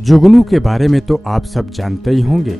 जुगनू के बारे में तो आप सब जानते ही होंगे।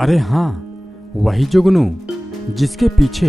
अरे हाँ वही जुगनू, जिसके पीछे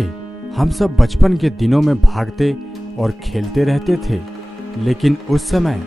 हम सब बचपन के दिनों में भागते और खेलते रहते थे। लेकिन उस समय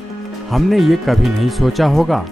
हमने ये कभी नहीं सोचा होगा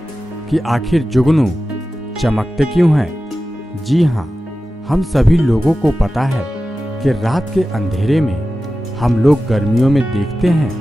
कि आखिर जुगनू चमकते क्यों हैं। जी हाँ हम सभी लोगों को पता है कि रात के अंधेरे में हम लोग गर्मियों में देखते हैं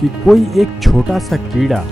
कि कोई एक छोटा सा कीड़ा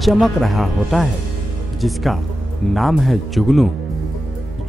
चमक रहा होता है। जिसका नाम है जुगनू।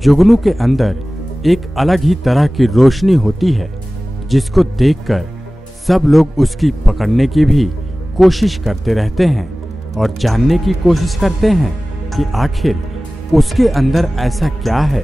जुगनू के अंदर एक अलग ही तरह की रोशनी होती है, जिसको देखकर सब लोग उसकी पकड़ने की भी कोशिश करते रहते हैं और जानने की कोशिश करते हैं कि आखिर उसके अंदर ऐसा क्या है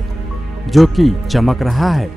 जो कि चमक रहा है।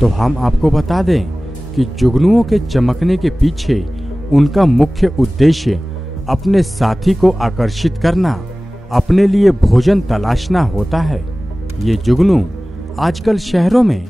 तो हम आपको बता दें कि जुगनुओं के चमकने के पीछे उनका मुख्य उद्देश्य अपने साथी को आकर्षित करना अपने लिए भोजन तलाशना होता है। ये जुगनू आजकल शहरों में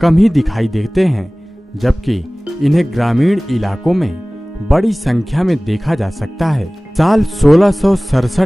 कम ही दिखाई देते हैं, जबकि इन्हें ग्रामीण इलाकों में बड़ी संख्या में देखा जा सकता है। साल सोलह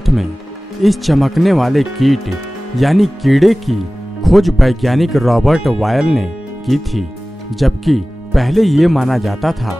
में इस चमकने वाले कीट, यानी कीड़े की खोज वैज्ञानिक रॉबर्ट वायल ने की थी, जबकि पहले ये माना जाता था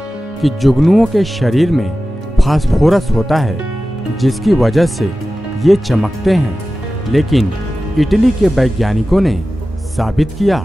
कि जुगनुओं के शरीर में फास्फोरस होता है, जिसकी वजह से ये चमकते हैं। लेकिन इटली के वैज्ञानिकों ने साबित किया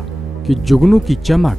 कि जुगनू की चमक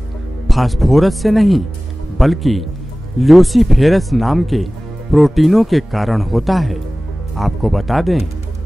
फास्फोरस से नहीं, बल्कि ल्यूसीफेरस नाम के प्रोटीनों के कारण होता है। आपको बता दें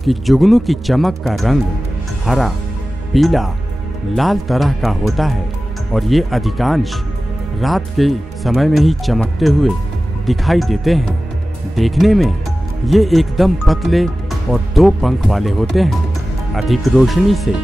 कि जुगनू की चमक का रंग हरा, पीला, लाल तरह का होता है और ये अधिकांश रात के समय में ही चमकते हुए दिखाई देते हैं। देखने में ये एकदम पतले और दो पंख वाले होते हैं। अधिक रोशनी से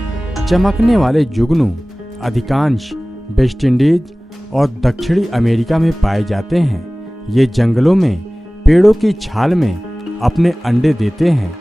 चमकने वाले जुगनू अधिकांश वेस्ट इंडीज और दक्षिणी अमेरिका में पाए जाते हैं। ये जंगलों में, पेड़ों की छाल में अपने अंडे देते हैं।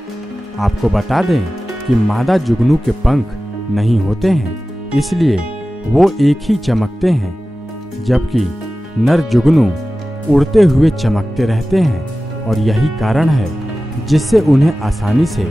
आपको बता दें कि मादा जुगनू के पंख नहीं होते हैं, इसलिए वो एक ही चमकते हैं, जबकि नर जुगनू उड़ते हुए चमकते रहते हैं और यही कारण है जिससे उन्हें आसानी से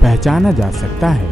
पहचाना जा सकता है।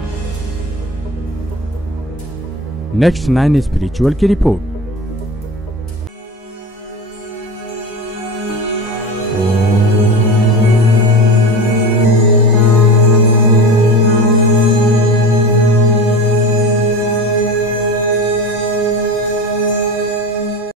नेक्स्ट नाइन स्पिरिचुअल की रिपोर्ट